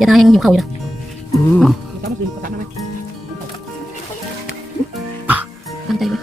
ยาดายังหิวเข่าอยู่นะอืม Kamu sering pesan namanya? ตั้งใจไว้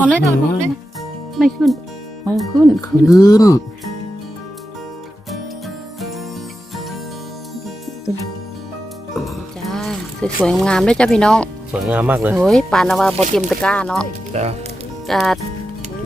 อืมอืมก็สวยอื้อหืออื้อหืออื้อหืออืมเอาขนาดนั้นป้าบขายาวก็ได้เอาใหญ่มากเลยโอ้เอาถอนเลยถอนเลย ไม่ขึ้นเอาขึ้นขึ้นขึ้นจ้าสวยๆงามๆด้วยจ้าพี่น้องสวยงามมากเลยเฮ้ยปานนาวาบเตรียมตะกร้าเนาะจ้าก็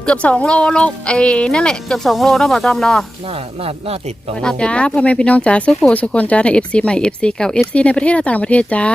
เกือบสองโลโลกไอ้นั่นแหละเกือบสองโลเนาะบ่ต้อมเนาะหน้าหน้าหน้าติดสองหน้าติดจ้าพ่อแม่พี่น้องจ้าสุขุสุคนจ้าในเอฟซีใหม่เอฟซีเก่าเอฟซีในประเทศและต่างประเทศจ้า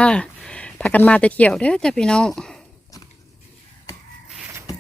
พากันมาแต่เที่ยวเด้อจ้าพี่น้อง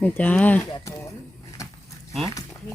นี่จ้า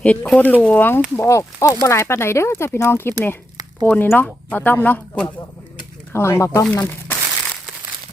เห็ดโคนหลวงบอกออกบ่หลายปานใดเด้อจ้าพี่น้องคลิปนี่โพนนี่เนาะบ่ต้อมเนาะคนข้างหลังบ่ต้อมนั่น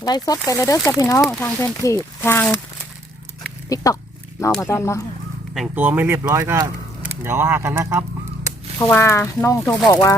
ไล่สดไปเลยเด้อจ้าพี่น้องทางเพจที่ทางทิกตอกเนาะบ่ต้อมเนาะแต่งตัวไม่เรียบร้อยก็อย่าว่ากันนะครับ เพราะว่าน้องโทรบอกว่า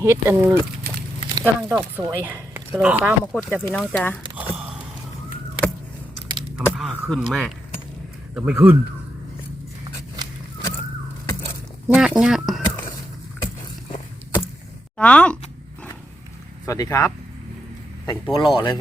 เฮ็ดอันกำลังดอกสวยก็เลยฟ้ามาคุดจ้ะพี่น้องจ้า ทำท่าขึ้นแม่ แต่ไม่ขึ้นยากยากน้องสวัสดีครับ แต่งตัวหล่อเลย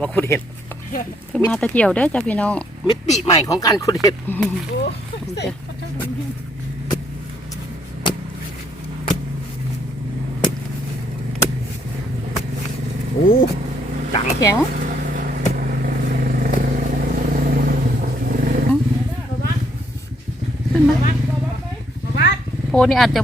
ว่าขุดเห็ดคือมาแตะเที่ยวเด้อจ้ะพี่น้อง มิติใหม่ของการขุดเห็ดโอ้จังแข็ง ขึ้นมาโพนี่อาจจะ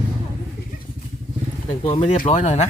แต่งตัวไม่เรียบร้อยหน่อยนะ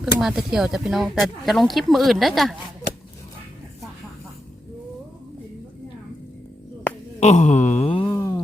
เพิ่งมาแตะเที่ยวจ้ะพี่น้อง แต่จะลงคลิปมืออื่นได้อจ้ะอือหือ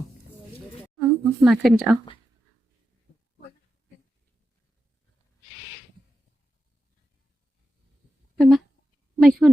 เอาเอามาขึ้นจะเอาขึ้นไหมไม่ขึ้น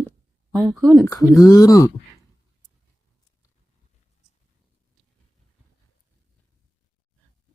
เอาขึ้นขึ้นขึ้น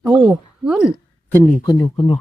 โอ้ขึ้นขึ้นอยู่ขึ้นอยู่ขึ้นอยู่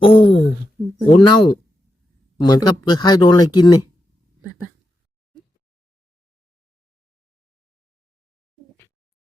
โอ้โอ้เน่า เหมือนกับคล้ายๆโดนอะไรกินนี่ไปไป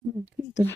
อืมขึ้นตัว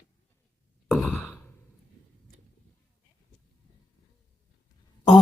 อ๋อ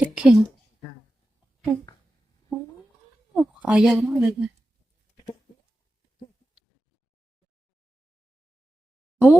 จะเข่งโอ้ ขายาวมากเลยโอ้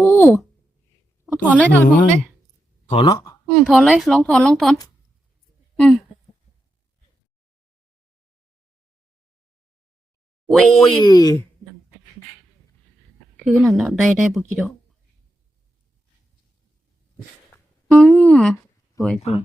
เอาถอนเลยถอนถอนเลย ถอนเนาะอืมถอนเลย ลองถอนลองถอน อืมอุ้โอ้ยยคือนั่นเนาะได้ได้บุกิโดอกอืมสวยสวย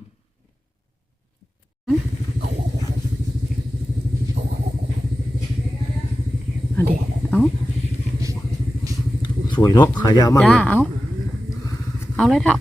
อืมเอาดิเอาสวยเนาะขายาวมากจ้าเลยเอาเอาเลยเถอะ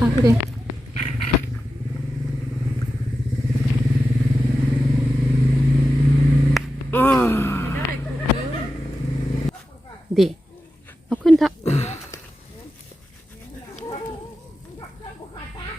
ตั้งไปดิดิเอาขึ้นเถอะ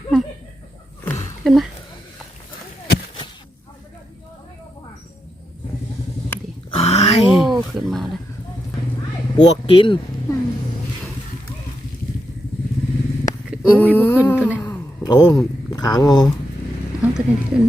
อืมขึ้นมา อ้าย โอ้ ขึ้นมาเลยปวกกินโอ้ยบ่ขึ้นตัวนี้โอ้ขางอเอาตัวนี้ขึ้น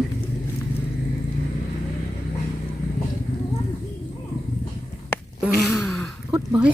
พุดบ่อย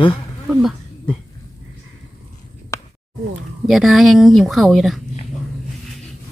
ฮะพุดบ่ยาดายังหิวเข่าวอยู่นะ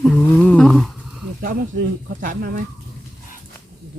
อืม Kamu sering pesan namanya? Bung kau. ตั้งใจไว้อืมอืม ก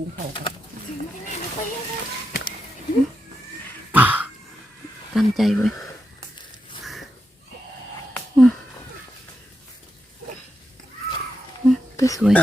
็สวย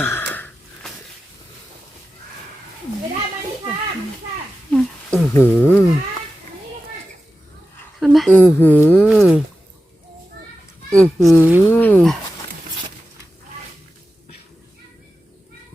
อื้อหือขึ้นไหมอือหืออือหือ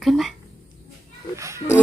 ขึ้นไหม อื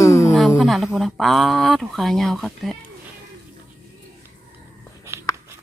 ม งาม ขนาดแล้วพูนะป้าถูกขายาวคักแต่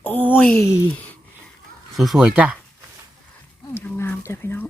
โอ้ย สวยๆจ้ะงามจ้ะพี่น้อง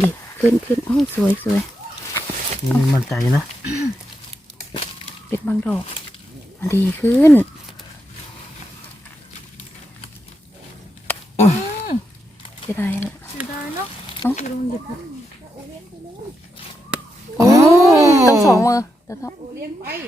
ดิขึ้นขึ้นโอ้ยสวยสวยนี่มันมั่นใจนะปิดบางดอกมันดีขึ้นจะได้ละ โอ้ยต้องสองมือแต่ต้อง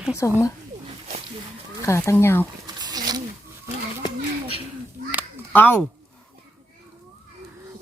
ต้องสองมือขาตั้งยาวเอ้า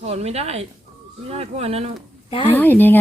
ถอนไม่ได้ ไม่ได้เพราะอันนั้นมันได้นี่ไง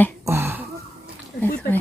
สวย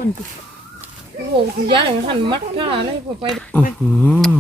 โอ้โหคุณย่าอย่างหันมัดขาอะไรผมไปอื้อหือ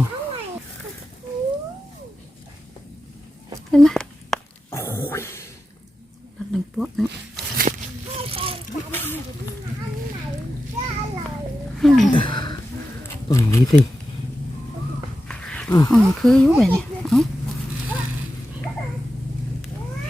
เห็นไหมตัดหนึ่งปุ๊บนะอืม ตรงนี้ สิอือคืออยู่แบบนี้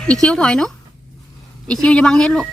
อีคิวถอยเนาะอีคิวจะบังเฮ็ดลูก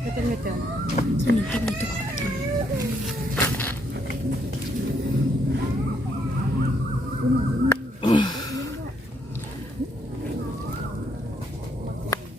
ไม่เป็นไม่เจอ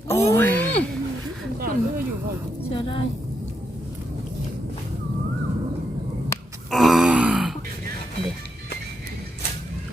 โอ้ย เสียดาย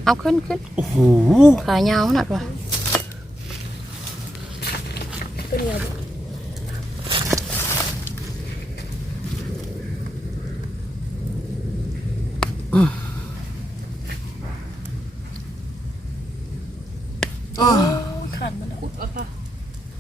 เอาขึ้นขึ้นโอ้โหขายาวขนาดวะ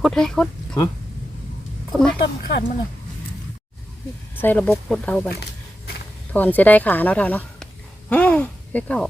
คุดให้คุดคุดไหมต้นขาดมันอะใส่ระบบคุดเอาบัด ถอนเสียได้ขาเนาะเท่าเนาะเพื่อเก่า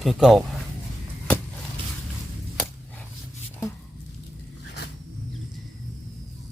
เจ้าเก่า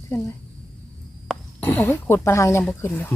ขึ้นไหมโอ้ยขุดปลาหางยังบ่ขึ้นอยู่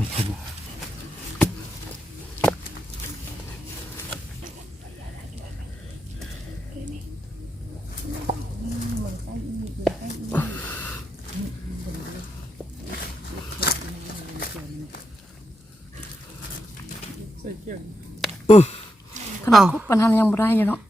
ไม่ขึ้นขนาดขุดปลาหางยังบ่ได้อยู่เนาะ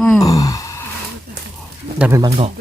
อืมได้เป็นบางดอก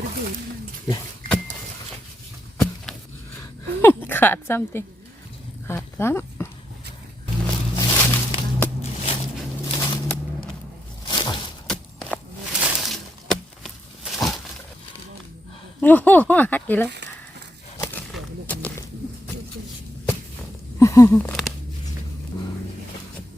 ขาดซ้ำติขาดซ้ำโอ้โหหักอีกแล้ว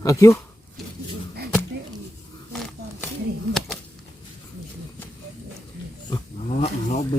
เอาคิว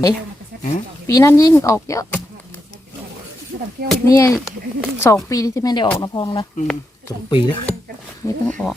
เอ๊ะปีนั้นยิ่งออกเยอะเนี่ยสองปีที่ไม่ได้ออกนะพองนะสองปีแล้ว นี่เพิ่งออก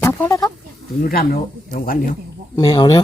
เอาพอแล้วครับนูทำแล้วทำกันเดี๋ยวแม่เอาแล้ว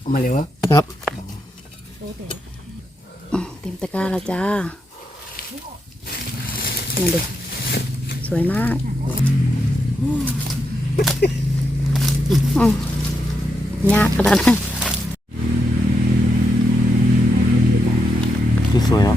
เอามาเร็วอะครับ เต็มตะกร้าแล้วจ้า นี่ดูสวยมากอืมยากขนาดนั้นสวยๆแล้ว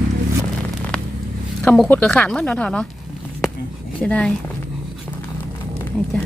คำบุคุดกับขาดหมัดเนาะเถอะเนาะจะได้นี่จ้ะ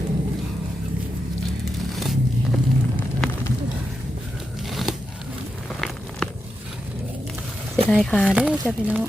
เสียดายขาเด้อจ้ะพี่น้อง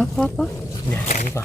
เอาพอพอเนี่ยเอาดีกว่า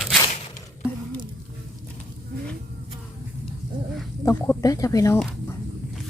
ต้องขุดเด้อจ้ะพี่น้อง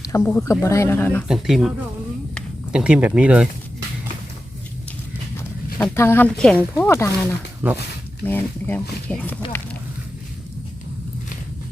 คำบุคุดกับบ่ได้เนาะเถอะเนาะยังทิมยังทิมแบบนี้เลย อันทางหันแข็งโพดดังอะนะเนาะแม่นแข็งแข็งโพด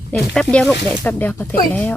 เด็กแป๊บเดียวลูกเด็กแป๊บเดียวก็เสร็จแล้ว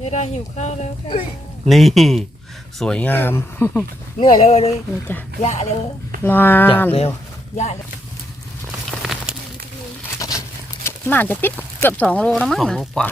ยายได้หิวข้าวแล้วค่ะนี่ สวยงาม เหนื่อยเลยเลยนี่จ้ะยะเลยนาจับนแล้วยะเลย น่าจะติดเกือบสองโลแล้วมั้งสองนะโลกว่า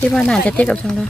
คิดว่าน่าจะติดเกับสองโล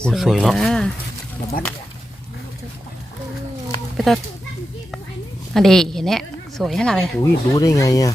โอ้สวยเนาะจ้ระบัดไปตัดอันนี้เห็นเนี้ยสวยขนาดเลยอุ้ยรู้ได้ไงอะ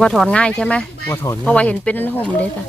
ว่าถอนง่ายใช่ไหมว่าถอนเพราะว่าเห็นเป็นห่มเลยจ้ะ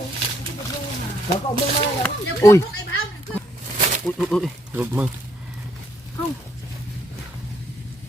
อุ้ยอุ้ยอุ้ยอุ้ยหลุดมือ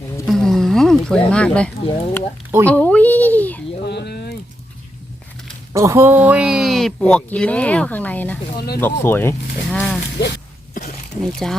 อื้อหือสวยมากเลยอุ้ยโอ้ยโอ้โหยปวกกินแล้วข้างในนะดอกสวย จ้านี่จ้า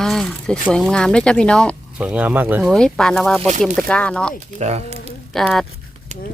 สวยๆงามๆด้วยจ้าพี่น้องสวยงามมากเลยโอ้ยปานนาวาบเตรียมตะกร้าเนาะจ้ากา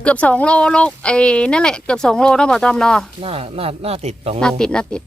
เกือบสองโลโลกไอ้นั่นแหละเกือบสองโลเนาะบ่าวต้อมเนาะหน้าหน้าหน้าติดสองโลน้าติดหน้าติด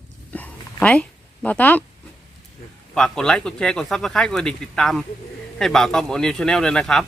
ไปบ่าวต้อม ฝากกดไลค์ กดแชร์ กดซับสไครต์กดกระดิ่งติดตาม ให้บ่าวต้อมโอนิวชาแนลด้วยนะครับ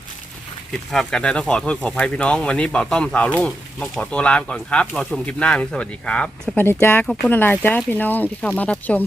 ผิดพลาดกันได้ต้องขอโทษขออภัยพี่น้อง วันนี้บ่าวต้อมสาวลุ่งต้องขอตัวลาไปก่อนครับ รอชมคลิปหน้ามิสวัสดีครับ สวัสดีจ้าขอบคุณหลายๆจ้าพี่น้องที่เข้ามารับชม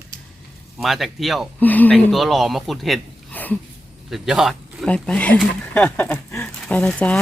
มาจากเที่ยว แต่งตัวหล่อมาขุดเห็ดสุดยอด ไปไป ไปแล้วจ้า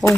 โอ้ย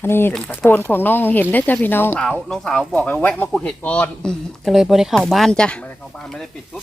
อันนี้โพนของน้องเห็นได้อจ้าพี่น้น้ออง งสาวน้องสาวบอกให้แวะมาขุดเห็ดก่อนอืมก็เลยบริเข้าบ้านจ้ะไม่ได้เข้าบ้านไม่ได้ปิดชุด